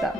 stop.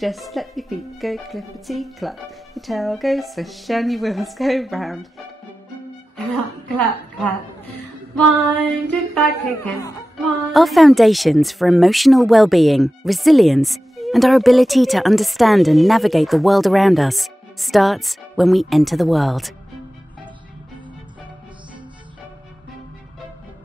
Just let your feet go clippity clop. Your tail goes swish and your wheels go round. Clap, clap, clap. Wind it back again. Wind Our foundations for emotional well-being, resilience, and our ability to understand and navigate the world around us starts when we enter the world.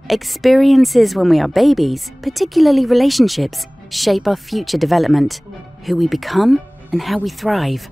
Experiences when we are babies, particularly relationships, shape our future development, who we become, and how we thrive.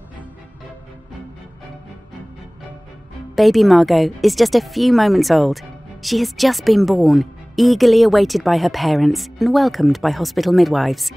Baby Margot is just a few moments old. She has just been born, eagerly awaited by her parents and welcomed by hospital midwives.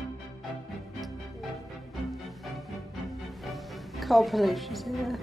Can't believe she's in there.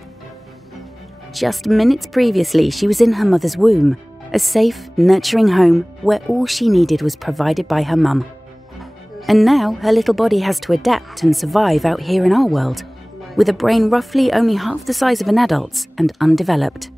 Just minutes previously, she was in her mother's womb, a safe, nurturing home where all she needed was provided by her mum. And now her little body has to adapt and survive out here in our world, with a brain roughly only half the size of an adult's and undeveloped.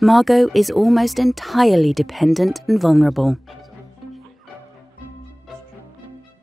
Margot is almost entirely dependent and vulnerable.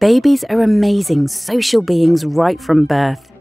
Babies are amazing social beings right from birth.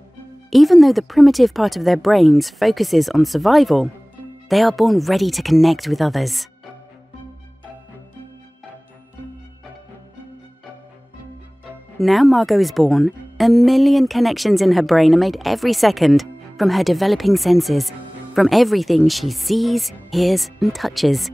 Even though the primitive part of their brains focuses on survival, they are born ready to connect with others. Now Margot is born, a million connections in her brain are made every second from her developing senses, from everything she sees, hears, and touches.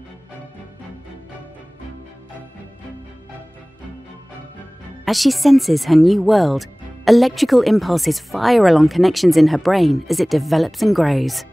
As she senses her new world, electrical impulses fire along connections in her brain as it develops and grows.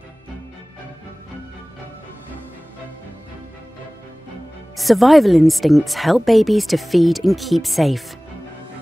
Survival instincts help babies to feed and keep safe.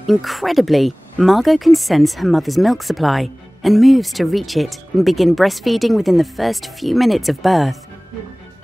Incredibly, Margot can sense her mother's milk supply and moves to reach it and begin breastfeeding within the first few minutes of birth.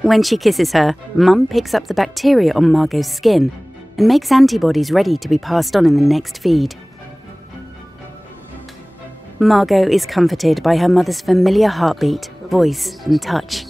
When she kisses her, Mum picks up the bacteria on Margot's skin and makes antibodies ready to be passed on in the next feed. Margot is comforted by her mother's familiar heartbeat, voice, and touch.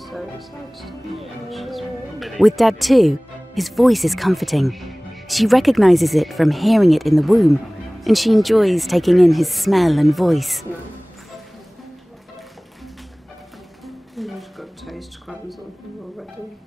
With Dad too, his voice is comforting. She recognises it from hearing it in the womb, and she enjoys taking in his smell and voice. She's got toast crumbs on her already.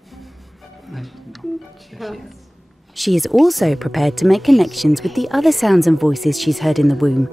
She is also prepared to make connections with the other sounds and voices she's heard in the womb,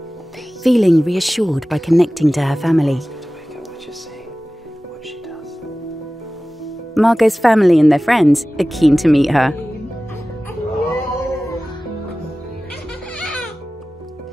feeling reassured by connecting to her family. Margot's family and their friends are keen to meet her.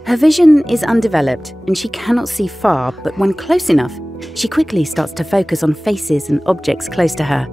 Her vision is undeveloped and she cannot see far, but when close enough, she quickly starts to focus on faces and objects close to her.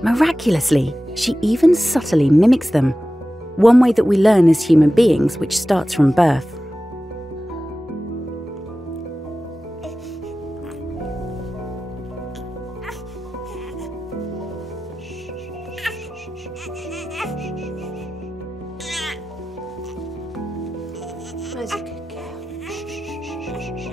Miraculously, she even subtly mimics them, one way that we learn as human beings, which starts from birth.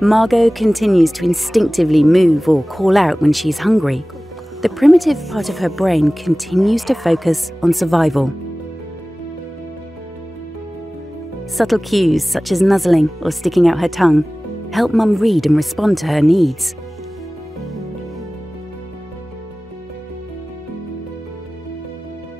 Margot continues to instinctively move or call out when she's hungry. The primitive part of her brain continues to focus on survival. Subtle cues such as nuzzling or sticking out her tongue help Mum read and respond to her needs.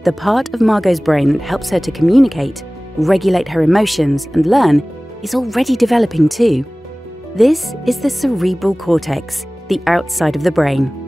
The part of Margot's brain that helps her to communicate, regulate her emotions, and learn is already developing too. This is the cerebral cortex, the outside of the brain.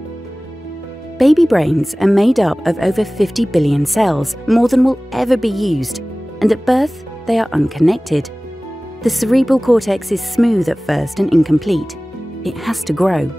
Baby brains are made up of over 50 billion cells, more than will ever be used, and at birth they are unconnected. The cerebral cortex is smooth at first and incomplete. It has to grow.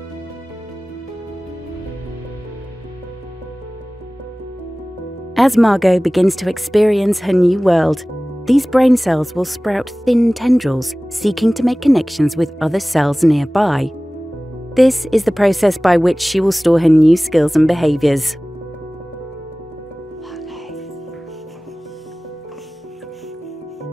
As Margot begins to experience her new world, these brain cells will sprout thin tendrils, seeking to make connections with other cells nearby. This is the process by which she will store her new skills and behaviours.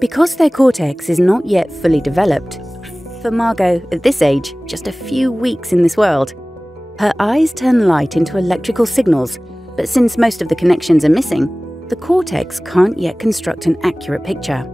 Because their cortex is not yet fully developed, for Margot at this age, just a few weeks in this world, her eyes turn light into electrical signals, but since most of the connections are missing, the cortex can't yet construct an accurate picture.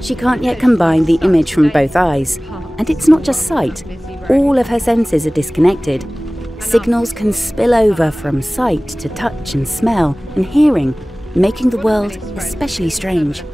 She can't yet combine the image from both eyes, and it's not just sight, all of her senses are disconnected. Signals can spill over from sight to touch and smell and hearing, making the world especially strange.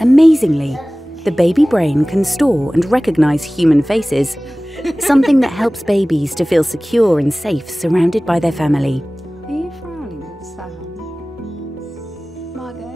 Amazingly, the baby brain can store and recognize human faces, something that helps babies to feel secure and safe surrounded by their family. Are you frowning at Sam? Margot?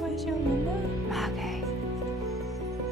Where's your number? Margot.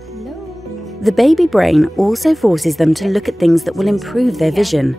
Hello? The baby brain also forces them to look at things that will improve their vision.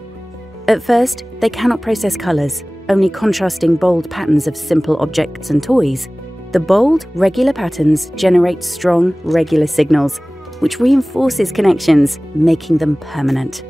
At first, they cannot process colours, only contrasting bold patterns of simple objects and toys. The bold, regular patterns generate strong, regular signals, which reinforces connections, making them permanent.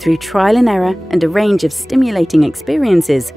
Through trial and error and a range of stimulating experiences,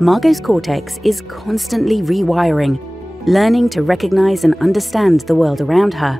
Margot's cortex is constantly rewiring, learning to recognize and understand the world around her.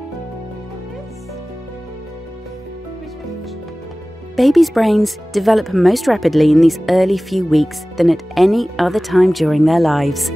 Babies' brains develop most rapidly in these early few weeks than at any other time during their lives.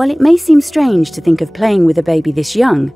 While it may seem strange to think of playing with a baby this young,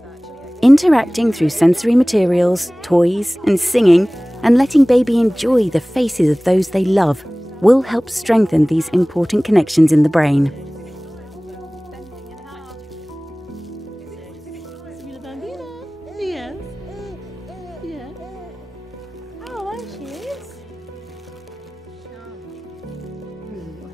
interacting through sensory materials, toys, and singing, and letting baby enjoy the faces of those they love will help strengthen these important connections in the brain.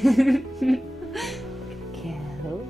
Peekaboo! Kill.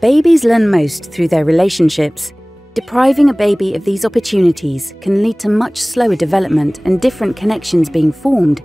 Babies learn most through their relationships. Depriving a baby of these opportunities can lead to much slower development and different connections being formed,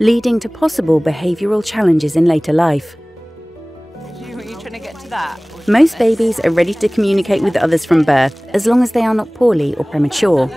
leading to possible behavioural challenges in later life. You, are you trying to get to that? Most babies are ready to communicate with others from birth as long as they are not poorly or premature.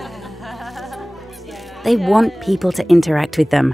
They want people to interact with them.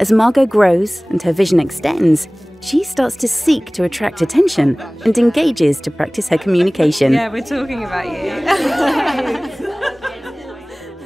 As Margot grows and her vision extends, she starts to seek to attract attention and engages to practice her communication. Yeah, we're talking about you.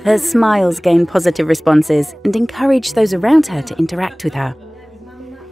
Her smiles gain positive responses and encourage those around her to interact with her.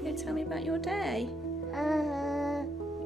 you tell me about your day. Uh-huh.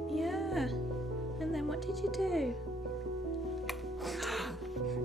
Yeah. And then what did you do?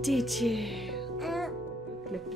Did you?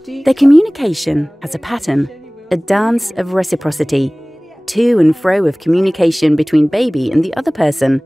Their communication has a pattern, a dance of reciprocity, to and fro of communication between baby and the other person.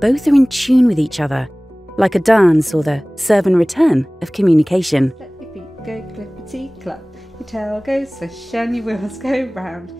Both are in tune with each other, like a dance or the serve and return of communication. Let your feet go clippity clap. Your tail goes swish and your wheels go round.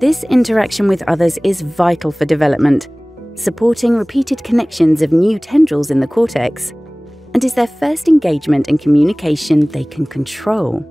This interaction with others is vital for development, supporting repeated connections of new tendrils in the cortex, and is their first engagement and communication they can control.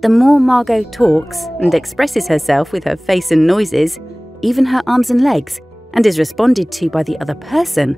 The more Margot talks and expresses herself with her face and noises, even her arms and legs, and is responded to by the other person,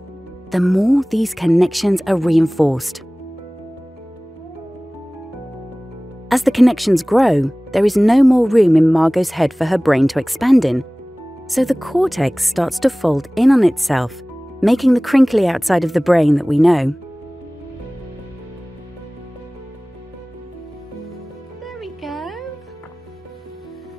the more these connections are reinforced. As the connections grow, there is no more room in Margot's head for her brain to expand in. So the cortex starts to fold in on itself, making the crinkly outside of the brain that we know.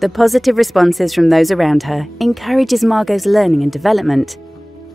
The positive responses from those around her encourages Margot's learning and development.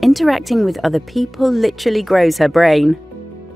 Interacting with other people literally grows her brain.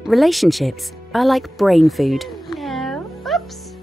Relationships are like brain food. No. Oops.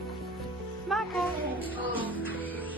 Margot.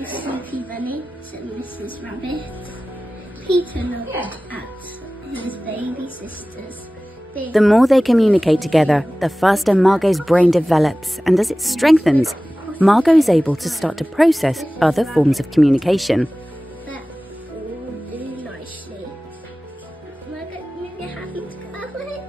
Sleepy Bunny, said Mrs. Rabbit. Peter looked at his baby sisters. They The more they communicate together, the faster Margot's brain develops, and as it strengthens, Margot is able to start to process other forms of communication. that all do nicely. Margaret, maybe you're happy to go away?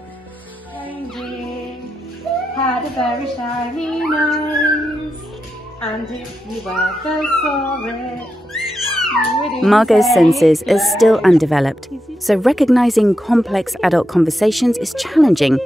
Changing. Had a very shiny nose. And if you ever saw it, Margot's senses are still undeveloped, so recognizing complex adult conversations is challenging.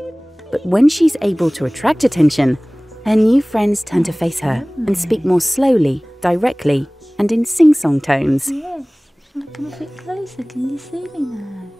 But when she's able to attract attention, her new friends turn to face her and speak more slowly, directly, and in sing song tones. Yes. Come a bit closer. Can you see me now?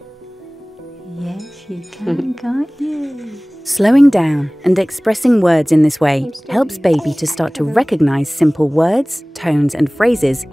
Yes, you can, can't you? Slowing down and expressing words in this way helps baby to start to recognize simple words, tones, and phrases,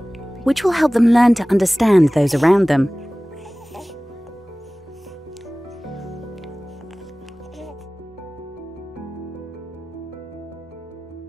which will help them learn to understand those around them.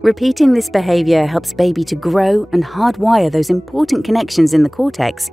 Repeating this behavior helps baby to grow and hardwire those important connections in the cortex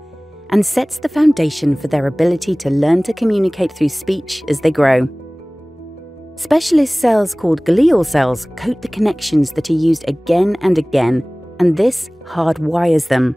and sets the foundation for their ability to learn to communicate through speech as they grow. Specialist cells called glial cells coat the connections that are used again and again, and this hardwires them.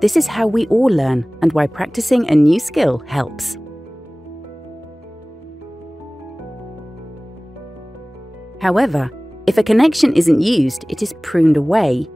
This is how we all learn and why practicing a new skill helps. However, if a connection isn't used, it is pruned away.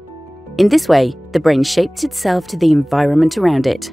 In this way, the brain shapes itself to the environment around it.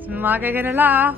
Is Margot gonna laugh?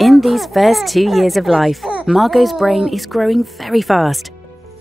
In these first two years of life, Margot's brain is growing very fast.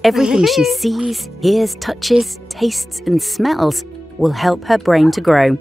Everything she sees, hears, touches, tastes, and smells will help her brain to grow.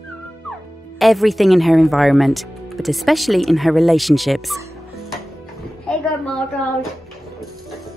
Everything in her environment, but especially in her relationships. Hey, Margot.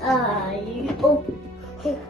Ah, you. Oh.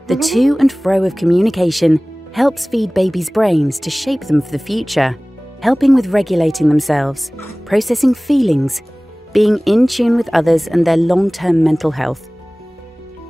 The to and fro of communication helps feed babies' brains to shape them for the future, helping with regulating themselves, processing feelings, being in tune with others and their long term mental health.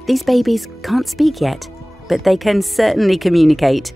These babies can't speak yet, but they can certainly communicate.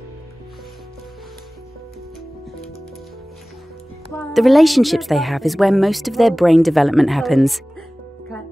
The relationships they have is where most of their brain development happens.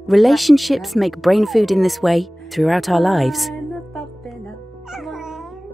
Relationships make brain food in this way throughout our lives.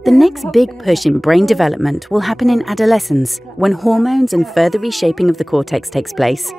The next big push in brain development will happen in adolescence when hormones and further reshaping of the cortex takes place.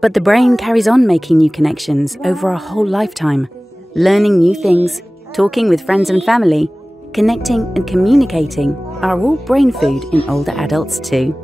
But the brain carries on making new connections over a whole lifetime, learning new things, talking with friends and family, connecting and communicating are all brain food in older adults too.